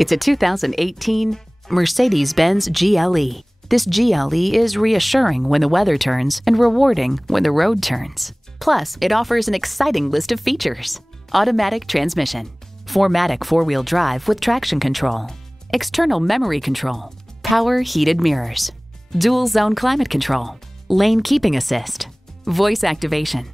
It's a 2018 Mercedes-Benz GLE. This GLE is reassuring when the weather turns and rewarding when the road turns. Plus, it offers an exciting list of features. Automatic transmission, 4MATIC four-wheel drive with traction control, external memory control, power heated mirrors, dual zone climate control, lane keeping assist, voice activation,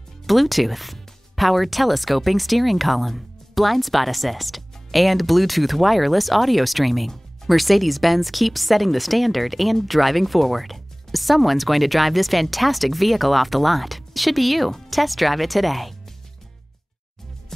Bluetooth, power telescoping steering column, blind spot assist, and Bluetooth wireless audio streaming. Mercedes-Benz keeps setting the standard and driving forward. Someone's going to drive this fantastic vehicle off the lot. Should be you. Test drive it today.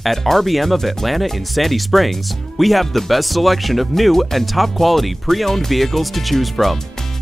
At RBM of Atlanta in Sandy Springs, we have the best selection of new and top quality pre owned vehicles to choose from.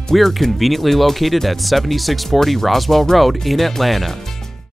We are conveniently located at 7640 Roswell Road in Atlanta.